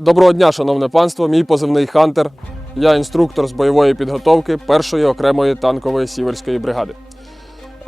Доброго дня, шановне панство. Мій позивний Хантер. Я інструктор з бойової підготовки першої окремої танкової сіверської бригади.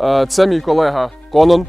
Е, Це мій колега Конон.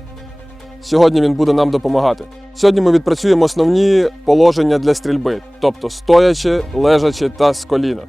Сьогодні він буде нам допомагати. Сьогодні ми відпрацюємо основні положення для стрільби, тобто стоячи, лежачи та з коліна.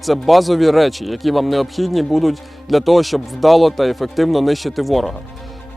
Це базові речі, які вам необхідні будуть для того, щоб вдало та ефективно нищити ворога.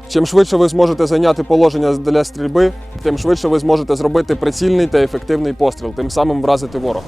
Чим швидше ви зможете зайняти положення для стрільби, тим швидше ви зможете зробити прицільний та ефективний постріл, тим самим вразити ворога.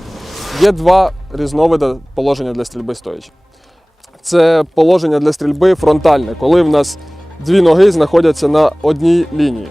Є два різновиди положення для стрільби стоячи. Це положення для стрільби фронтальне, коли в нас дві ноги знаходяться на одній лінії.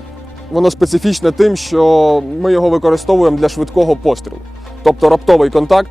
Воно специфічне тим, що ми його використовуємо для швидкого пострілу, тобто раптовий контакт,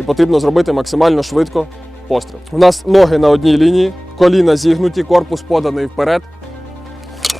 і потрібно зробити максимально швидко постріл. У нас ноги на одній лінії, коліна зігнуті, корпус поданий вперед,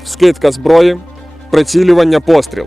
скидка зброї, прицілювання, постріл.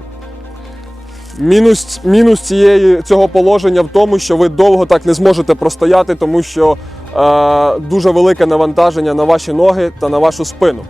Мінус, мінус цієї, цього положення в тому, що ви довго так не зможете простояти, тому що е, дуже велике навантаження на ваші ноги та на вашу спину.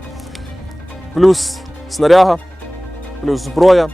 Плюс снаряга, плюс зброя,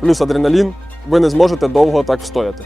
плюс адреналін. Ви не зможете довго так встояти.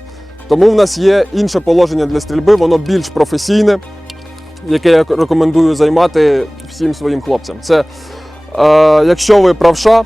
Тому в нас є інше положення для стрільби, воно більш професійне, яке я рекомендую займати всім своїм хлопцям. Це е, якщо ви правша,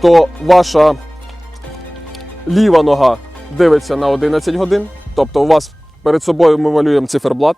то ваша ліва нога дивиться на 11 годин. Тобто у вас перед собою ми малюємо циферблат,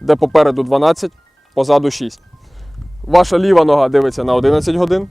де попереду 12, позаду 6. Ваша ліва нога дивиться на 11 годин,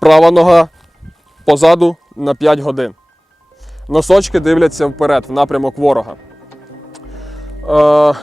права нога позаду на 5 годин. Носочки дивляться вперед, в напрямок ворога. Е,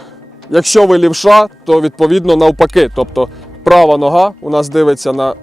якщо ви лівша, то відповідно навпаки. Тобто права нога у нас дивиться на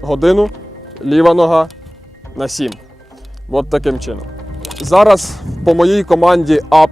годину, ліва нога на 7. От таким чином. Зараз по моїй команді АП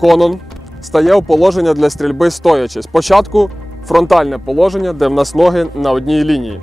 Конон стає у положення для стрільби стоячи. Спочатку фронтальне положення, де в нас ноги на одній лінії.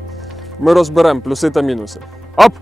Ми розберемо плюси та мінуси. Ап!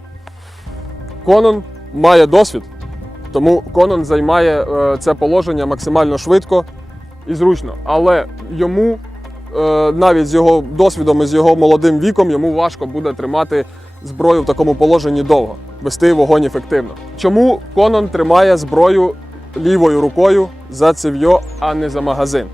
Конон має досвід, тому Конон займає е, це положення максимально швидко і зручно. Але йому, е, навіть з його досвідом і з його молодим віком, йому важко буде тримати зброю в такому положенні довго, вести вогонь ефективно. Чому Конон тримає зброю лівою рукою за цев'йо, а не за магазин?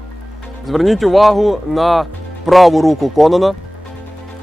Зверніть увагу на праву руку Конона.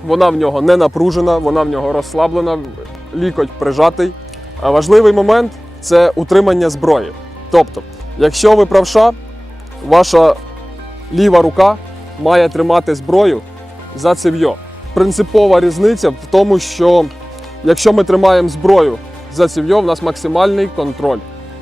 Вона в нього не напружена, вона в нього розслаблена, лікоть прижатий. А важливий момент це утримання зброї. Тобто, якщо ви правша, ваша ліва рука має тримати зброю за цев'йо. Принципова різниця в тому, що якщо ми тримаємо зброю за цев'йо, в нас максимальний контроль.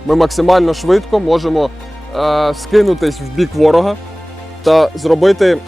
Ми максимально швидко можемо е, скинутись в бік ворога та зробити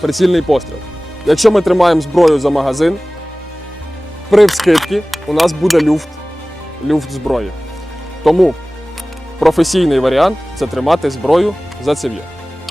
прицільний постріл. Якщо ми тримаємо зброю за магазин, при вскидці у нас буде люфт, люфт зброї. Тому професійний варіант це тримати зброю за цев'є.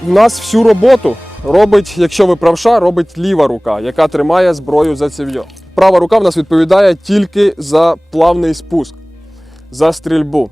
У нас всю роботу робить, якщо ви правша, робить ліва рука, яка тримає зброю за цев'є. Права рука в нас відповідає тільки за плавний спуск, за стрільбу.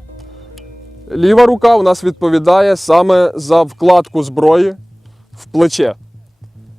Ліва рука у нас відповідає саме за вкладку зброї в плече.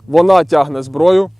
Вона тягне зброю,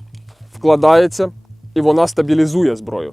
вкладається і вона стабілізує зброю.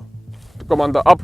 Команда ап.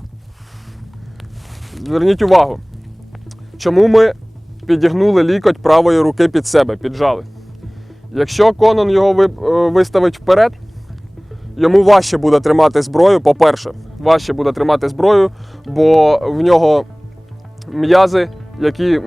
Зверніть увагу, чому ми підігнули лікоть правої руки під себе, піджали. Якщо Конон його е, виставить вперед, йому важче буде тримати зброю. По-перше, важче буде тримати зброю, бо в нього м'язи, які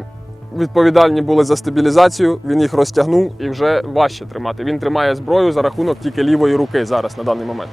відповідальні були за стабілізацію, він їх розтягнув і вже важче тримати. Він тримає зброю за рахунок тільки лівої руки зараз на даний момент.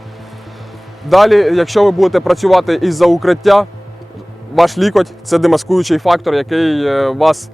Далі, якщо ви будете працювати із-за укриття, ваш лікоть це демаскуючий фактор, який е, вас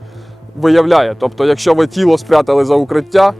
виявляє. Тобто, якщо ви тіло спрятали за укриття,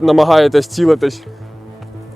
намагаєтесь цілитись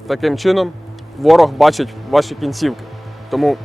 таким чином, ворог бачить ваші кінцівки. Тому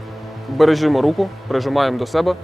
бережімо руку, прижимаємо до себе,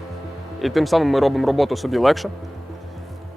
і тим самим ми робимо роботу собі легше,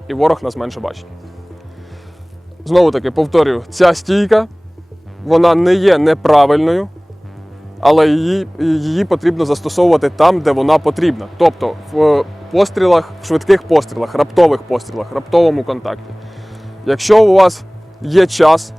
і ворог нас менше бачить. Знову таки повторюю, ця стійка вона не є неправильною, але її, її потрібно застосовувати там, де вона потрібна. Тобто в пострілах, в швидких пострілах, раптових пострілах, раптовому контакті. Якщо у вас є час,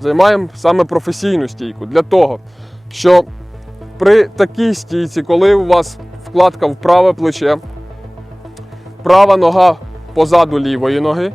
займаємо саме професійну стійку для того, що при такій стійці, коли у вас вкладка в праве плече, права нога позаду лівої ноги.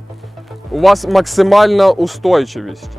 У вас максимальна устойчивість.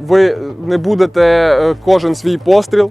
Ви не будете е, кожен свій постріл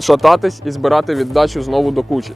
шататись і збирати віддачу знову до кучі,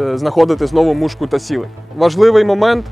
е, знаходити знову мушку та сіли. Важливий момент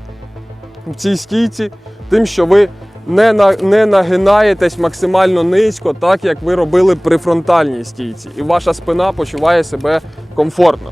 в цій стійці, тим, що ви не, на, не нагинаєтесь максимально низько, так як ви робили при фронтальній стійці, і ваша спина почуває себе комфортно.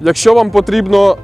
Якщо вам потрібно е,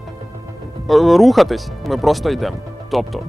рухатись, ми просто йдемо. Тобто,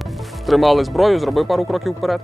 тримали зброю, зроби пару кроків вперед.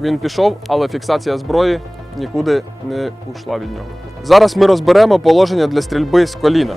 Він пішов, але фіксація зброї нікуди не ушла від нього. Зараз ми розберемо положення для стрільби з коліна.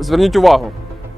Зверніть увагу,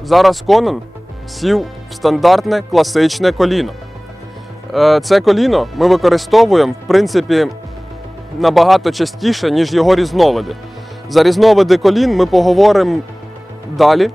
зараз Конан сів в стандартне класичне коліно. Е, Це коліно ми використовуємо, в принципі, набагато частіше, ніж його різновиди. За різновиди колін ми поговоримо далі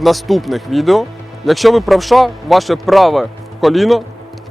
в наступних відео. Якщо ви правша, ваше праве коліно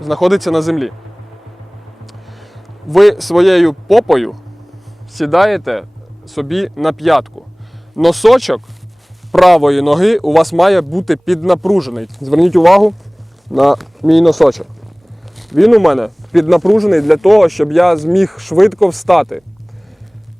знаходиться на землі. Ви своєю попою сідаєте собі на п'ятку. Носочок правої ноги у вас має бути піднапружений. Зверніть увагу на мій носочок. Він у мене піднапружений для того, щоб я зміг швидко встати.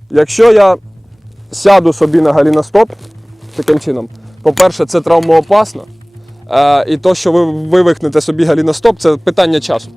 Якщо я сяду собі на галіностоп таким чином, по-перше, це травмоопасно. Е, і то, що ви вивихнете собі галіностоп, це питання часу.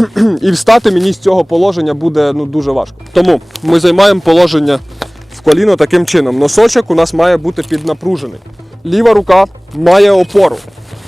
І встати мені з цього положення буде ну, дуже важко. Тому ми займаємо положення в коліно таким чином. Носочок у нас має бути піднапружений. Ліва рука має опору,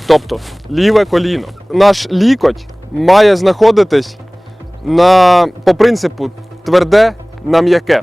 тобто ліве коліно. Наш лікоть має знаходитись на, по принципу тверде на м'яке.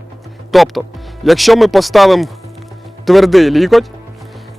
Тобто, якщо ми поставимо твердий лікоть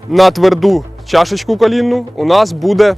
на тверду чашечку колінну, у нас буде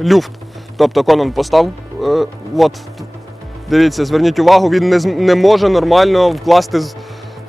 люфт. Тобто Конан постав, от, дивіться, зверніть увагу, він не, не може нормально вкласти,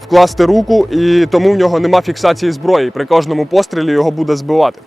вкласти руку, і тому в нього нема фіксації зброї. При кожному пострілі його буде збивати.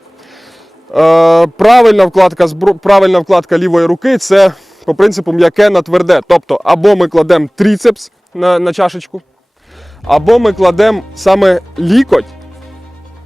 Е, правильна, вкладка, правильна вкладка лівої руки це по принципу м'яке на тверде. Тобто, або ми кладемо тріцепс на, на чашечку, або ми кладемо саме лікоть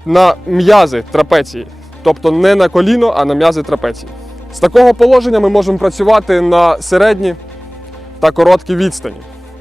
на м'язи трапеції. Тобто не на коліно, а на м'язи трапеції. З такого положення ми можемо працювати на середні та короткі відстані.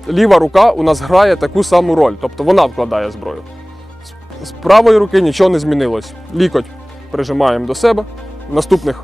Ліва рука у нас грає таку саму роль, тобто вона вкладає зброю. З- правої руки нічого не змінилось. Лікоть прижимаємо до себе. В наступних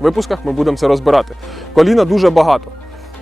випусках ми будемо це розбирати. Коліна дуже багато.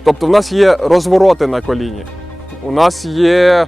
Тобто в нас є розвороти на коліні, у нас є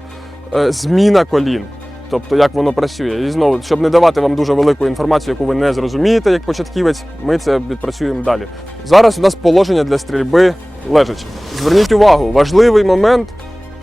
е, зміна колін. Тобто, як воно працює. І знову, щоб не давати вам дуже велику інформацію, яку ви не зрозумієте як початківець, ми це відпрацюємо далі. Зараз у нас положення для стрільби лежачи. Зверніть увагу, важливий момент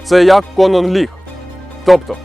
це як конон ліг. Тобто,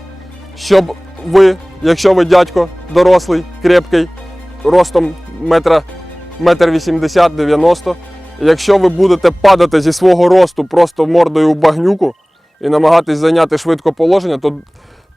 щоб ви, якщо ви дядько дорослий, крепкий, ростом метра, метр 80-90, якщо ви будете падати зі свого росту просто мордою у багнюку і намагатись зайняти швидко положення, то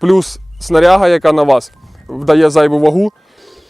плюс снаряга, яка на вас вдає зайву вагу,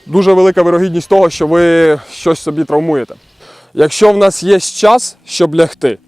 дуже велика вирогідність того, що ви щось собі травмуєте. Якщо в нас є час, щоб лягти,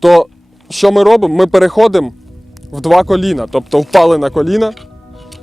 то що ми робимо? Ми переходимо в два коліна, тобто впали на коліна,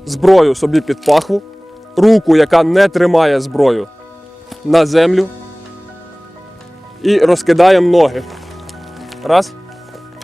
зброю собі під пахву, руку, яка не тримає зброю, на землю і розкидаємо ноги. Раз.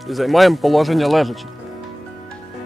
І займаємо положення лежачи.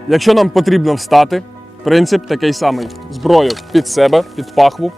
Якщо нам потрібно встати, принцип такий самий: зброю під себе, під пахву,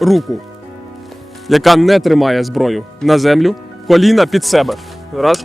руку, яка не тримає зброю на землю, коліна під себе. Раз.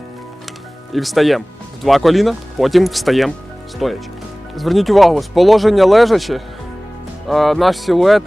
І встаємо. В два коліна, потім встаємо стоячи. Зверніть увагу, з положення лежачи е, наш силует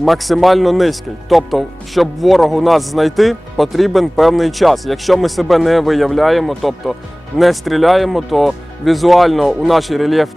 максимально низький. Тобто, щоб ворогу нас знайти, потрібен певний час. Якщо ми себе не виявляємо, тобто не стріляємо, то візуально у нашій рельєф,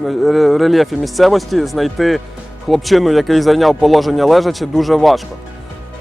рельєфі місцевості знайти хлопчину, який зайняв положення лежачи, дуже важко.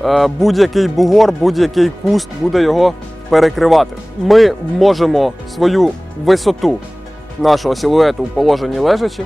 Е, Будь-який бугор, будь-який куст буде його перекривати. Ми можемо свою висоту нашого силуету у положенні лежачи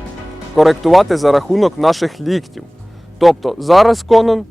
коректувати за рахунок наших ліктів. Тобто зараз Конон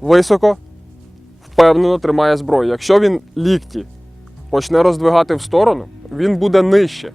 високо, впевнено тримає зброю. Якщо він лікті почне роздвигати в сторону, він буде нижче.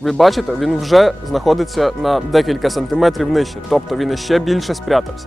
Ви бачите, він вже знаходиться на декілька сантиметрів нижче, тобто він іще більше спрятався.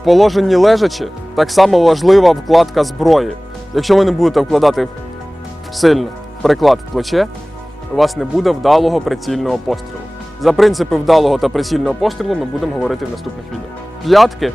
В положенні лежачи так само важлива вкладка зброї. Якщо ви не будете вкладати сильно приклад в плече, у вас не буде вдалого прицільного пострілу. За принципи вдалого та прицільного пострілу ми будемо говорити в наступних відео. П'ятки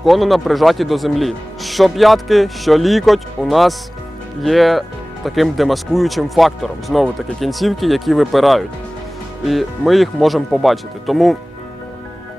в Конона прижаті до землі. Що п'ятки, що лікоть у нас є таким демаскуючим фактором. Знову таки кінцівки, які випирають. І ми їх можемо побачити. Тому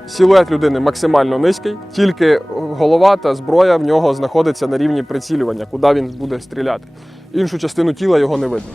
силует людини максимально низький, тільки голова та зброя в нього знаходиться на рівні прицілювання, куди він буде стріляти. Іншу частину тіла його не видно.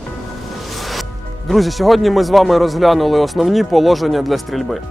Друзі, сьогодні ми з вами розглянули основні положення для стрільби.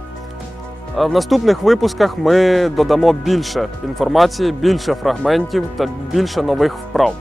А В наступних випусках ми додамо більше інформації, більше фрагментів та більше нових вправ.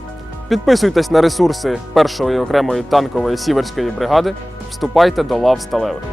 Підписуйтесь на ресурси першої окремої танкової сіверської бригади, вступайте до лав сталевих.